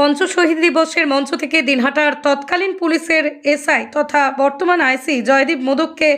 পঞ্চ শহীদ দিবসের মঞ্চ থেকে দিনহাটার তৎকালীন পুলিশের এসআই তথা বর্তমান আইসি জয়দীপ মোদককে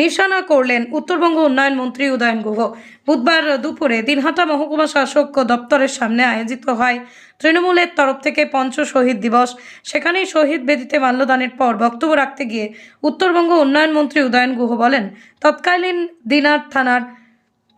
নিশানা করলেন উত্তরবঙ্গ উন্নয়ন মন্ত্রী উদয়ন গুহ। বুধবার দুপুরে দিনহাটা মহকুমা শাসক দপ্তরের সামনে আয়োজিত হয় তৃণমূলের তরফ থেকে পঞ্চ শহীদ দিবস। সেখানেই শহীদ বেদিতে মাল্যদানের পর বক্তব্য রাখতে গিয়ে উত্তরবঙ্গ উন্নয়ন মন্ত্রী উদয়ন গুহ বলেন, তৎকালীন দিনার থানার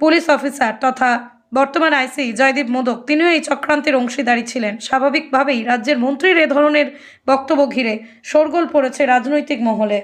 পুলিশ অফিসার তথা বর্তমান আইসি জয়দীপ মোদক, তিনিও এই চক্রান্তের অংশীদারি ছিলেন। স্বাভাবিকভাবেই রাজ্যের মন্ত্রীর এ ধরনের বক্তব্য ঘিরে শোরগোল পড়েছে রাজনৈতিক মহলে।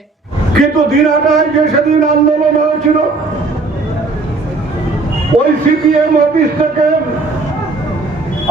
কিন্তু দিনাটায় যে সেদিন আন্দোলন হয়েছিল, ওই সিপিএম অফিস থেকে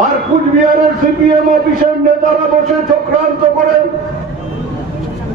আর কুচবিহারের সিপিএম অফিসের নেতারা বসে চক্রান্ত করে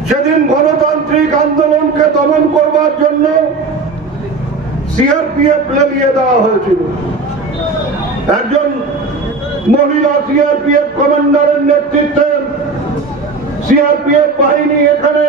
সেদিন গণতান্ত্রিক আন্দোলনকে দমন করবার জন্য সিআরপিএফ লেলিয়ে দেওয়া হয়েছিল। একজন মহিলা সিআরপিএফ কমান্ডারের নেতৃত্বে সিআরপিএফ বাহিনী এখানে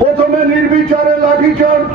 প্রথমে নির্বিচারে লাঠিচার্জ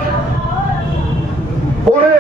পরে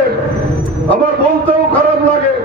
আমার বলতেও খারাপ লাগে।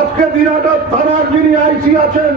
আজকে দিনাটার থানার যিনি আইসি আছেন,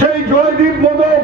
সেই জয়দীপ মোদক,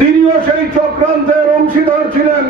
তিনিও সেই চক্রান্তের অংশীদার ছিলেন।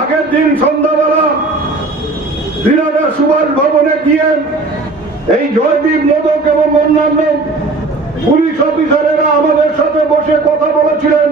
আগের দিন সন্ধ্যাবেলা দিনাটা সুভাষ ভবনে গিয়ে এই জয়দীপ মোদক এবং অন্যান্য পুলিশ অফিসারেরা আমাদের সাথে বসে কথা বলেছিলেন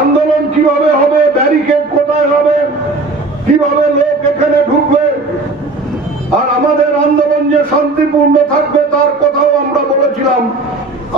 আন্দোলন কীভাবে হবে, ব্যারিকেড কোথায় হবে, কীভাবে লোক এখানে ঢুকবে, আর আমাদের আন্দোলন যে শান্তিপূর্ণ থাকবে তার কথাও আমরা বলেছিলাম।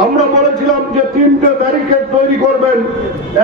আমরা বলেছিলাম যে তিনটে ব্যারিকেড তৈরি করবেন।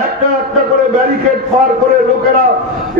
একটা একটা করে ব্যারিকেড পার করে লোকেরা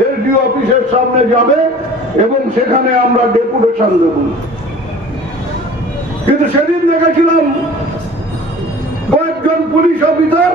এসডিও অফিসের সামনে যাবে এবং সেখানে আমরা ডেপুটেশন দেবো। কিন্তু সেদিন দেখেছিলাম কয়েকজন পুলিশ অফিসার,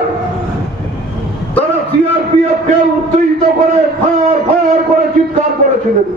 তারা সিআরপিএফ কে উত্তেজিত করে ফায়ার ফায়ার করে চিৎকার করেছিলেন।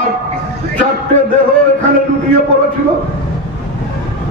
আর চারটে দেহ এখানে লুটিয়ে পড়েছিল।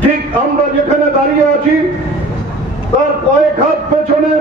ঠিক আমরা যেখানে দাঁড়িয়ে আছি, তার কয়েক হাত পেছনে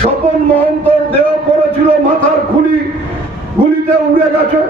স্বপন মহন্তর দেহ পড়েছিল, মাথার খুলি গুলিতে উড়ে গেছে।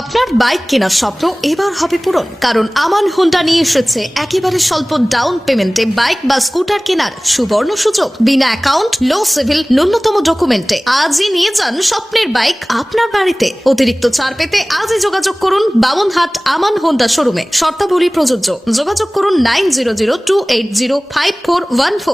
আপনার বাইক কেনার স্বপ্ন এবার হবে পূরণ, কারণ আমান হোন্ডা নিয়ে এসেছে একেবারে স্বল্প ডাউন পেমেন্টে বাইক বা স্কুটার কেনার সুবর্ণ সুযোগ। বিনা অ্যাকাউন্ট, লো সিভিল, ন্যূনতম ডকুমেন্টে। আজই নিয়ে যান স্বপ্নের বাইক আপনার বাড়িতে। অতিরিক্ত ছাড় পেতে আজই যোগাযোগ করুন বামনহাট আমান হোন্ডা শোরুমে। শর্তাবলী প্রযোজ্য। যোগাযোগ করুন nine zero zero two eight zero five four one four.